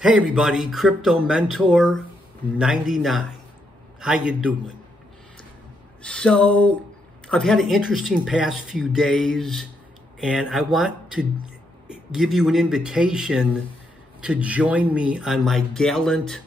Hey everybody, Crypto Mentor 99. How you doing? So, I've had an interesting past few days and I want to give you an invitation to join me on my Gallant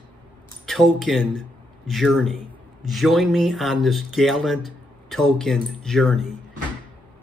token journey. Join me on this Gallant token journey.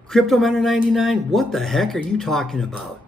Crypto Mentor 99, what the heck are you talking about?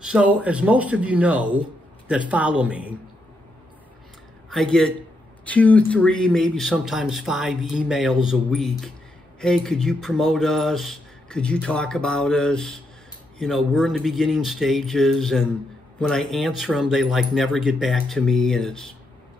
So, as most of you know, that follow me, I get two, three, maybe sometimes five emails a week. Hey, could you promote us? Could you talk about us? You know, we're in the beginning stages, and when I answer them, they like never get back to me, and it's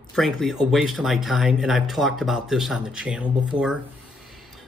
frankly a waste of my time. And I've talked about this on the channel before.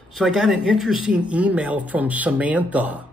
So I got an interesting email from Samantha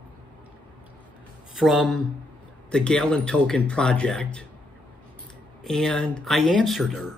from the Gallant Token Project and I answered her.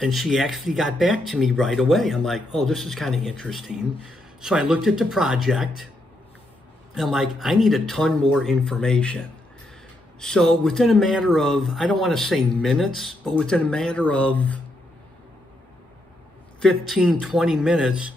And she actually got back to me right away. I'm like, oh, this is kind of interesting. So I looked at the project. I'm like, I need a ton more information. So within a matter of, I don't want to say minutes, but within a matter of 15, 20 minutes,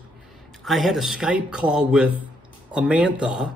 I had a Skype call with Amantha,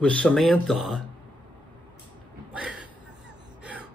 with Samantha,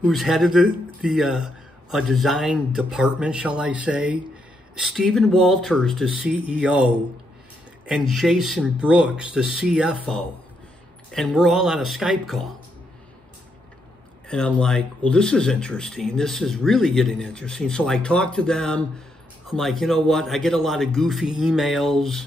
who's head of the, the uh, design department, shall I say, Stephen Walters, the CEO, and Jason Brooks, the CFO. And we're all on a Skype call. And I'm like, well, this is interesting. This is really getting interesting. So I talked to them. I'm like, you know what? I get a lot of goofy emails.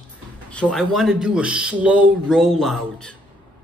So I want to do a slow rollout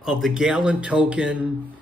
of the Gallant token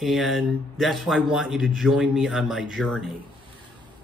and that's why I want you to join me on my journey.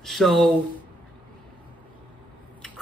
So,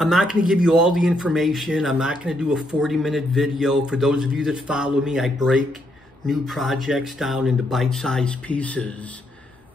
I'm not going to give you all the information. I'm not going to do a 40 minute video. For those of you that follow me, I break new projects down into bite sized pieces.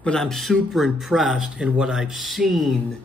But I'm super impressed in what I've seen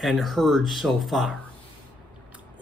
and heard so far.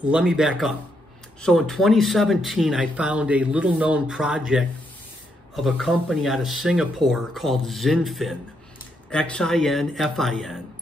Let me back up. So in 2017, I found a little known project of a company out of Singapore called Xinfin, X-I-N-F-I-N.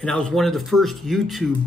And I was one of the first YouTube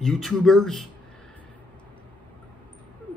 YouTubers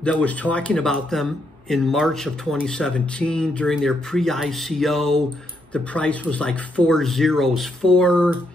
that was talking about them in March of 2017 during their pre-ICO. The price was like four zeros four.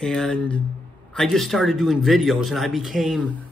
And I just started doing videos and I became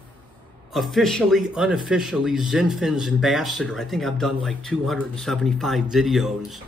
officially, unofficially Xinfin's ambassador. I think I've done like 275 videos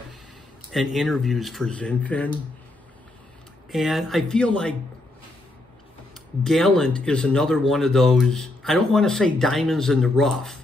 and interviews for Xinfin. And I feel like Gallant is another one of those, I don't want to say diamonds in the rough,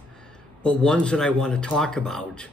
but ones that I want to talk about.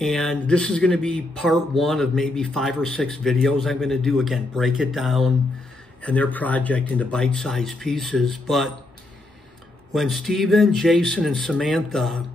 And this is going to be part one of maybe five or six videos I'm going to do. Again, break it down and their project into bite-sized pieces. But when Stephen, Jason, and Samantha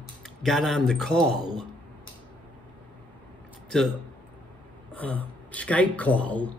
got on the call, the uh, Skype call,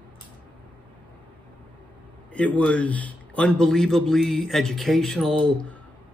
it was unbelievably educational,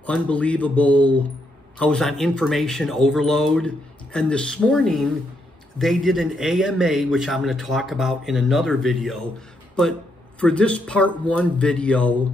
unbelievable. I was on information overload. And this morning, they did an AMA, which I'm going to talk about in another video. But for this part one video,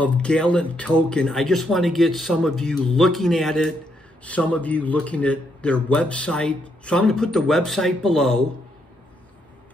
of Gallant Token. I just want to get some of you looking at it, some of you looking at their website. So I'm going to put the website below,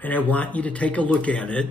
and I want you to take a look at it.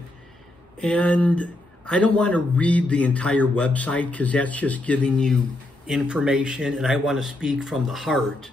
And I don't want to read the entire website because that's just giving you information, and I want to speak from the heart.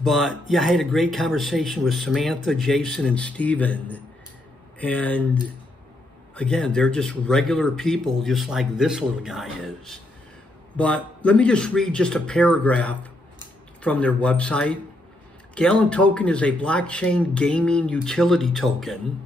But yeah, I had a great conversation with Samantha, Jason, and Stephen. And again, they're just regular people, just like this little guy is. But let me just read just a paragraph from their website. Gallant Token is a blockchain gaming utility token,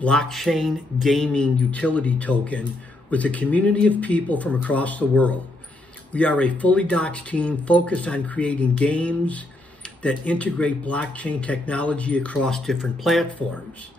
blockchain gaming utility token with a community of people from across the world. We are a fully doxed team focused on creating games that integrate blockchain technology across different platforms.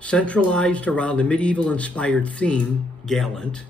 Centralized around the medieval inspired theme, Gallant,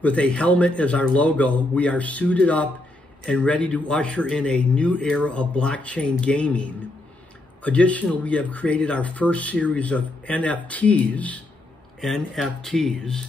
with a helmet as our logo, we are suited up and ready to usher in a new era of blockchain gaming. Additionally, we have created our first series of NFTs, NFTs,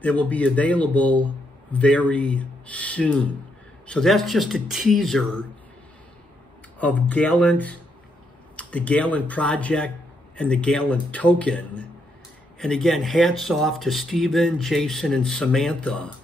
that will be available very soon. So that's just a teaser of Gallant, the Gallant Project, and the Gallant Token. And again, hats off to Stephen, Jason, and Samantha.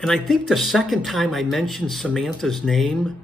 And I think the second time I mentioned Samantha's name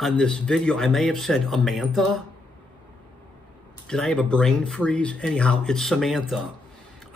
on this video, I may have said Amantha. Did I have a brain freeze? Anyhow, it's Samantha.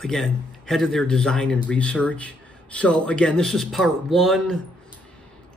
Again, head of their design and research. So again, this is part one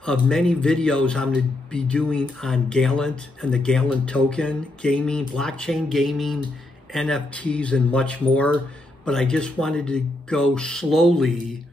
of many videos I'm going to be doing on Gallant and the Gallant token, gaming, blockchain gaming, NFTs, and much more. But I just wanted to go slowly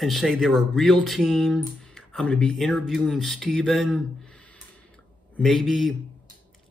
and say they're a real team. I'm going to be interviewing Stephen, maybe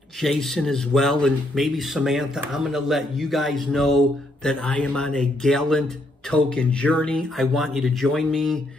Jason as well, and maybe Samantha. I'm going to let you guys know that I am on a Gallant token journey. I want you to join me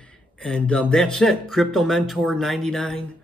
and um, that's it. Crypto Mentor 99.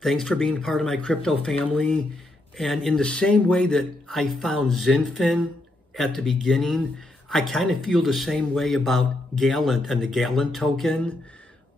Thanks for being part of my crypto family. And in the same way that I found Xinfin at the beginning, I kind of feel the same way about Gallant and the Gallant token.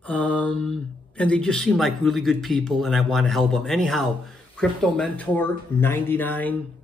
Um, and they just seem like really good people, and I want to help them. Anyhow, Crypto Mentor 99.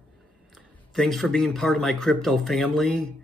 Thanks for being part of my crypto family.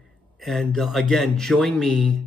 And uh, again, join me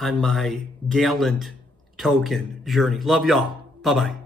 on my Gallant token journey. Love y'all. Bye bye.